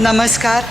नमस्कार.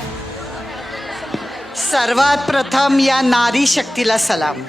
सर्वात प्रथम या नारी शक्तीला सलाम.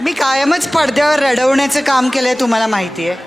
मी कायमच पडद्यावर रडवण्याचं काम केलंय तुम्हाला माहिती आहे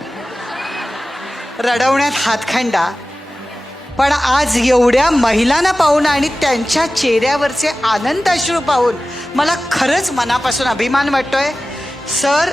रडवण्यात हातखंडा. पण आज एवढ्या महिलांना पाहून आणि त्यांच्या चेहऱ्यावरचे आनंद अश्रू पाहून मला खरंच मनापासून अभिमान वाटतोय. सर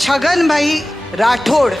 छगनभाई राठोड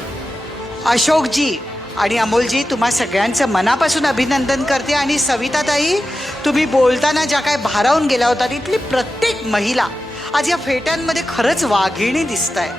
अशोकजी आणि अमोलजी तुम्हा सगळ्यांचं मनापासून अभिनंदन करते आणि सविताताई तुम्ही बोलताना ज्या काय भारावून गेल्या होता तिथली प्रत्येक महिला आज या फेट्यांमध्ये खरंच वाघिणी दिसत आहे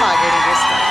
वाघिणी दिसत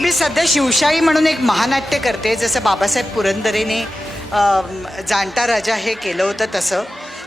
मी सध्या शिवशाही म्हणून एक महानाट्य करते जसं बाबासाहेब पुरंदरेने जाणता राजा हे केलं होतं तसं.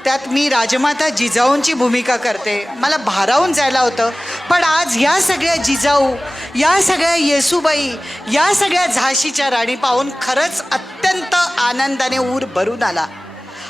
त्यात मी राजमाता जिजाऊंची भूमिका करते. मला भारावून जायला होतं. पण आज या सगळ्या जिजाऊ या सगळ्या येसूबाई या सगळ्या झाशीच्या राणी पाहून खरंच अत्यंत आनंदाने ऊर भरून आला.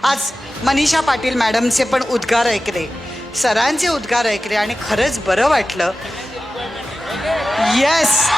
आज मनीषा पाटील मॅडमचे पण उद्गार ऐकले सरांचे उद्गार ऐकले आणि खरंच बरं वाटलं. येस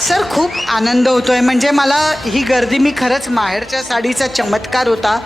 सर खूप आनंद होतोय. म्हणजे मला ही गर्दी मी खरंच माहेरच्या साडीचा चमत्कार होता.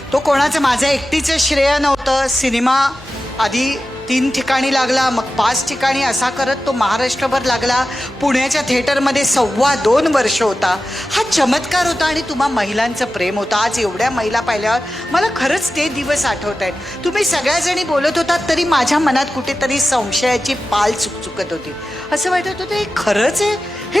तो कोणाचं? माझं एकटीचं श्रेय नव्हतं. सिनेमा आधी तीन ठिकाणी लागला मग पाच ठिकाणी असा करत तो महाराष्ट्रभर लागला. पुण्याच्या थिएटरमध्ये सव्वा दोन वर्ष होता. हा चमत्कार होता आणि तुम्हा महिलांचं प्रेम होतं. आज एवढ्या महिला पाहिल्यावर मला खरंच ते दिवस आठवत आहेत. तुम्ही सगळ्याजणी बोलत होतात तरी माझ्या मनात कुठेतरी संशयाची पाल चुकचुकत होती. असं वाटत होतं हे खरंच आहे? हे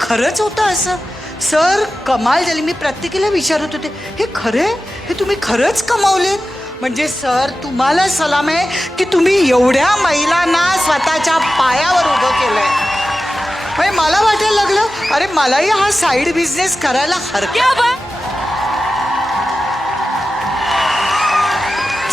खरंच होतं असं? सर कमाल झाली. मी प्रत्येकीला विचारत होते हे खरं आहे? हे तुम्ही खरंच कमावलेत? म्हणजे सर तुम्हाला सलाम आहे की तुम्ही एवढ्या महिलांना स्वतःच्या पायावर उभं केलंय. म्हणजे मला वाटायला लागलं अरे मलाही हा साईड बिझनेस करायला हरकत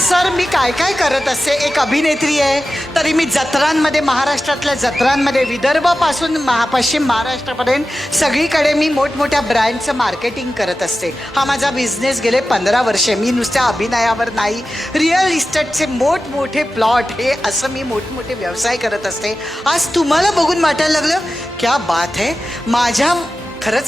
सर मी काय काय करत असते एक अभिनेत्री आहे. तरी मी जत्रांमध्ये महाराष्ट्रातल्या जत्रांमध्ये विदर्भापासून महा पश्चिम महाराष्ट्रापर्यंत सगळीकडे मी मोठमोठ्या ब्रँडचं मार्केटिंग करत असते. हा माझा बिझनेस गेले पंधरा वर्षे. मी नुसत्या अभिनयावर नाही. रिअल इस्टेटचे मोठमोठे प्लॉट हे असं मी मोठमोठे व्यवसाय करत असते. आज तुम्हाला बघून वाटायला लागलं क्या बात आहे माझ्या खरंच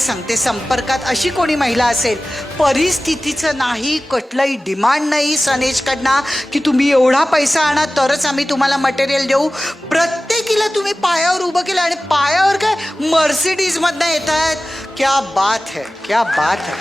सांगते संपर्कात अशी कोणी महिला असेल परिस्थितीचं नाही कुठलंही डिमांड नाही सनेजकडनं की तुम्ही एवढा पैसा आणा तरच आम्ही तुम्हाला मटेरियल देऊ. प्रत्येकीला तुम्ही पायावर उभं केलं आणि पायावर काय? मर्सिडीजमधनं येत आहेत. क्या बात है क्या बात है.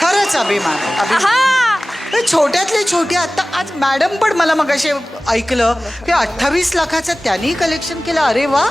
खरंच अभिमान आहे, अभिमान. छोट्यातले छोटे आता आज मॅडम पण मला मग असे ऐकलं की अठ्ठावीस लाखाचं त्यांनी कलेक्शन केलं. अरे वा.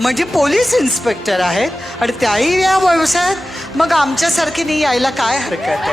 म्हणजे पोलीस इन्स्पेक्टर आहेत आणि त्याही या व्यवसायात मग आमच्यासारखीने यायला काय हरकत आहे?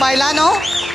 महिलानो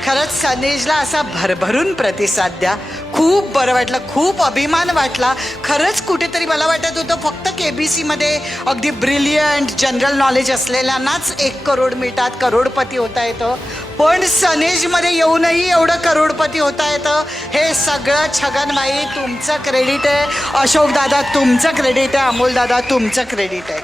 खरंच सनेजला असा भरभरून प्रतिसाद द्या. खूप बरं वाटलं खूप अभिमान वाटला. खरंच कुठेतरी मला वाटत होतं फक्त के बी सीमध्ये अगदी ब्रिलियंट जनरल नॉलेज असलेल्यांनाच एक करोड मिळतात करोडपती होता येतं. पण सनेजमध्ये येऊनही एवढं करोडपती होता येतं. हे सगळं छगनबाई तुमचं क्रेडिट आहे. अशोकदादा तुमचं क्रेडिट आहे. अमोलदादा तुमचं क्रेडिट आहे.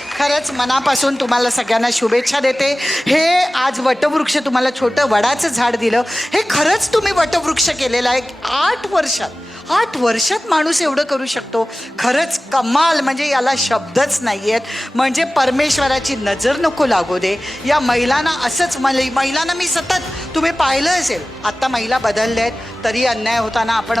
खरंच मनापासून तुम्हाला सगळ्यांना शुभेच्छा देते. हे आज वटवृक्ष तुम्हाला छोटं वडाचं झाड दिलं. हे खरंच तुम्ही वटवृक्ष केलेलं आहे. आठ वर्षात. आठ वर्षात माणूस एवढं करू शकतो? खरंच कमाल म्हणजे याला शब्दच नाही आहेत म्हणजे परमेश्वराची नजर नको लागू दे. या महिलांना असंच मल महिलांना मी सतत तुम्ही पाहिलं असेल आत्ता महिला बदलल्या आहेत तरी अन्याय होताना आपण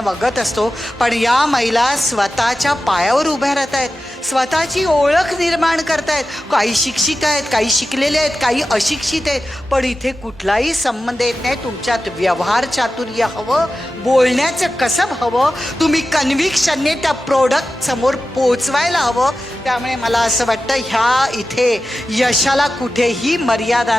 बघत असतो. पण या महिला स्वतःच्या पायावर उभ्या राहत आहेत स्वतःची ओळख निर्माण करतायत. काही शिक्षित आहेत काही शिकलेले आहेत काही अशिक्षित आहेत. पण इथे कुठलाही संबंध येत नाही. तुमच्यात व्यवहार चातुर्य हवं बोलण्याचं कसब हवं तुम्ही कन्व्हिक्शनने त्या प्रोडक्ट समोर पोचवायला हवं. त्यामुळे मला असं वाटतं ह्या इथे यशाला कुठेही मर्यादा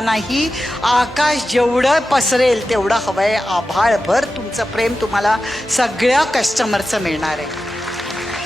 नाही. आकाश जेवढं पसरेल तेवढं हवं आहे आभाळभर तुमचं प्रेम तुम्हाला सगळ्या कस्टमरचं मिळणार आहे.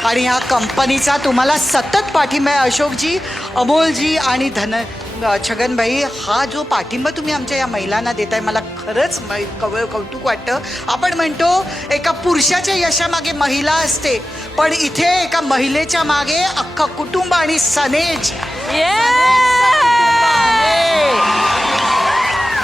आणि ह्या कंपनीचा तुम्हाला सतत पाठिंबा आहे अशोकजी अमोलजी आणि धन छगनभाई हा जो पाठिंबा तुम्ही आमच्या या महिलांना देताय मला खरंच मै- कव कौतुक वाटतं. आपण म्हणतो एका पुरुषाच्या यशामागे महिला असते पण इथे एका महिलेच्या मागे अख्खं कुटुंब आणि सनेज.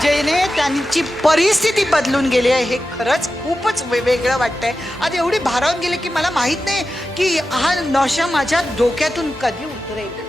जेने त्यांची परिस्थिती बदलून गेली आहे हे खरंच खूपच वेगळं वाटतंय. आज एवढी भारावून गेले की मला माहीत नाही की हा नशा माझ्या डोक्यातून कधी उतरेल.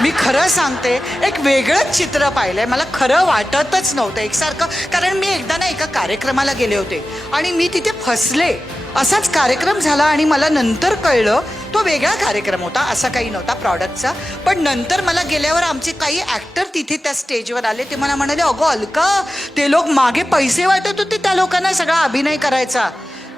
मी खरं सांगते एक वेगळंच चित्र पाहिलंय. मला खरं वाटतच नव्हतं एकसारखं. कारण मी एकदा ना एका कार्यक्रमाला गेले होते आणि मी तिथे फसले. असाच कार्यक्रम झाला आणि मला नंतर कळलं तो वेगळा कार्यक्रम होता असा काही नव्हता प्रॉडक्टचा पण नंतर मला गेल्यावर आमचे काही ॲक्टर तिथे त्या स्टेजवर आले. ते मला म्हणाले अगं अलका ते लोक मागे पैसे वाटत होते त्या लोकांना सगळा अभिनय करायचा.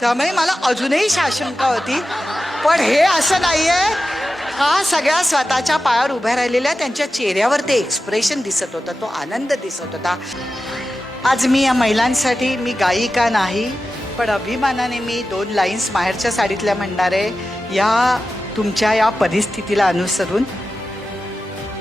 त्यामुळे मला अजूनही साशंका होती. पण हे असं नाही आहे हा सगळ्या स्वतःच्या पायावर उभ्या राहिलेल्या त्यांच्या चेहऱ्यावर ते एक्सप्रेशन दिसत होतं तो आनंद दिसत होता. आज मी या महिलांसाठी मी गायिका नाही पण अभिमानाने मी दोन लाईन्स माहेरच्या साडीतल्या म्हणणार आहे या तुमच्या या परिस्थितीला अनुसरून.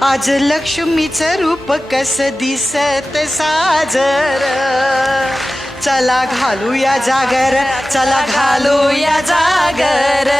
आज लक्ष्मीचं रूप कस दिसत साजर? चला घालूया जागर चला घालूया जागर.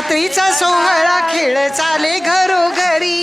रात्रीचा सोहळा खेळ चाले घरोघरी.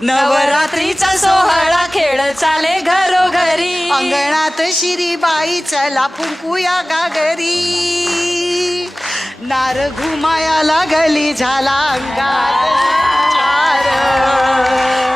नवरात्रीचा सोहळा खेळ चाले घरोघरी. अंगणात शिरीबाई चला फुंकूया गागरी. नार घुमाया लागली झाला अंगात चार.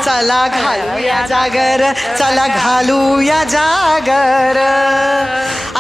चला घालूया जागर चला घालूया जागर.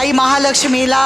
आई महालक्ष्मीला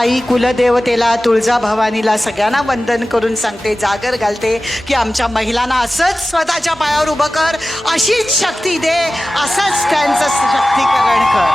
आई कुलदेवतेला तुळजा भवानीला सगळ्यांना वंदन करून सांगते जागर घालते की आमच्या महिलांना असंच स्वतःच्या पायावर उभं कर अशीच शक्ती दे असंच त्यांचं शक्तीकरण कर.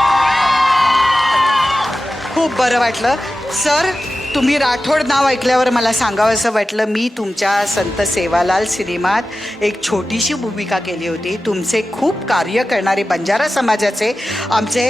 खूप बरं वाटलं. सर तुम्ही राठोड नाव ऐकल्यावर मला सांगावं असं वाटलं. मी तुमच्या संत सेवालाल सिनेमात एक छोटीशी भूमिका केली होती. तुमचे खूप कार्य करणारे बंजारा समाजाचे आमचे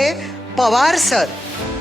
पवार सर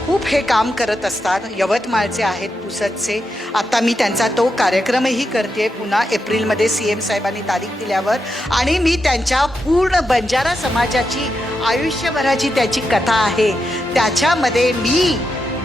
खूप हे काम करत असतात. यवतमाळचे आहेत पुसदचे. आता मी त्यांचा तो कार्यक्रमही करते पुन्हा एप्रिलमध्ये सी एम साहेबांनी तारीख दिल्यावर. आणि मी त्यांच्या पूर्ण बंजारा समाजाची आयुष्यभराची त्याची कथा आहे. त्याच्यामध्ये मी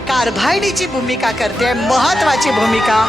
कारभारणीची भूमिका करते महत्त्वाची भूमिका.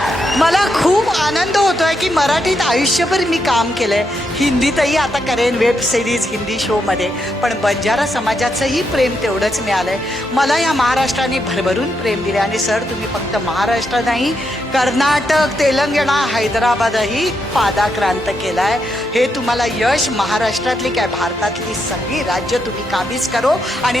मला खूप आनंद होतो आहे की मराठीत आयुष्यभर मी काम केलं आहे हिंदीतही आता करेन वेब सिरीज हिंदी शोमध्ये पण बंजारा समाजाचंही प्रेम तेवढंच मिळालं आहे मला या महाराष्ट्राने भरभरून प्रेम दिले आणि सर तुम्ही फक्त महाराष्ट्र नाही कर्नाटक तेलंगणा हैदराबादही पादाक्रांत केलाय. हे तुम्हाला यश महाराष्ट्रातली काय भारतातली सगळी राज्य तुम्ही काबीज करो. आणि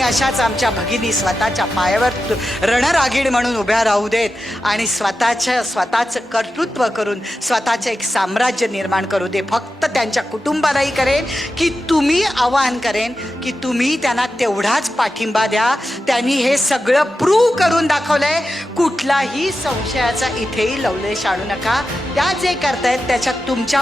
अशाच आमच्या भगिनी स्वतःच्या पायावर रणरागीण म्हणून उभ्या राहू देत आणि स्वतःच्या स्वतःचं कर्तृत्व करून स्वतःचं एक साम्राज्य निर्माण करू दे. फक्त त्यांच्या कुटुंबालाही करेन की तुम्ही आवाहन करेन की तुम्ही त्यांना तेवढाच पाठिंबा द्या. त्यांनी हे सगळं प्रूव्ह करून दाखवलंय. कुठलाही संशयाचा इथेही लवलेश आणू नका. त्या जे करतायत त्याच्यात तुमच्या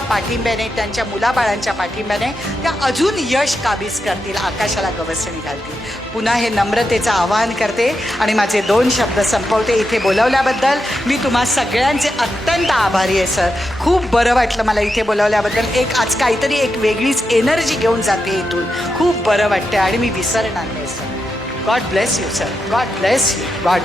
पाठिंब्याने त्यांच्या मुलाबाळांच्या पाठिंब्याने त्या अजून यश काबीज करतील आकाशाला गवसणी घालतील. पुन्हा हे नम्रतेचं आवाहन करते आणि माझे दोन शब्द संपवते इथे बोलवल्याबद्दल. मी तुम्हा सगळ्यांचे अत्यंत आभारी आहे सर. खूप बरं वाटलं मला इथे बोलवल्याबद्दल. एक आज काहीतरी एक वेगळीच एनर्जी घेऊन जाते इथून. खूप बरं वाटतं आणि मी विसरणार नाही sir God bless you sir God bless you God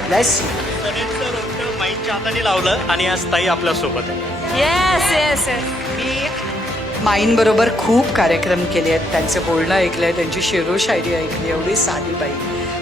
bless you माईच्या हाताने लावलं आणि आज ताई आपल्यासोबत आहे. येस येस मी माईंबरोबर खूप कार्यक्रम केले आहेत. त्यांचं बोलणं ऐकलं आहे त्यांची शेरो शायरी ऐकली एवढी साधी बाई.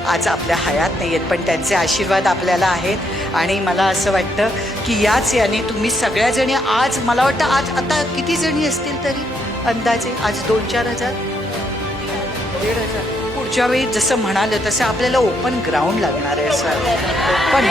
आज आपल्या हयात नाही आहेत पण त्यांचे आशीर्वाद आपल्याला आहेत. आणि मला असं वाटतं की याच याने तुम्ही सगळ्याजणी आज मला वाटतं आज आता किती जणी असतील तरी? अंदाजे आज दोन चार हजार. दीड हजार. पुढच्या वेळी जसं म्हणालं तसं आपल्याला ओपन ग्राउंड लागणार आहे सर पण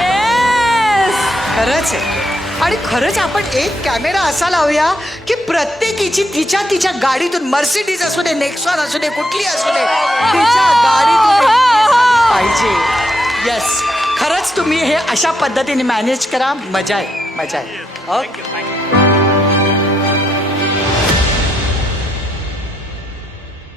खरंच आहे. आणि खरंच आपण एक कॅमेरा असा लावूया की प्रत्येकीची तिच्या तिच्या गाडीतून मर्सिडीज असू दे नेक्सॉन असू दे कुठली असू दे तिच्या गाडीतून झाली पाहिजे. येस खरंच तुम्ही हे अशा पद्धतीने मॅनेज करा. मजा आहे. मजा आहे. ओके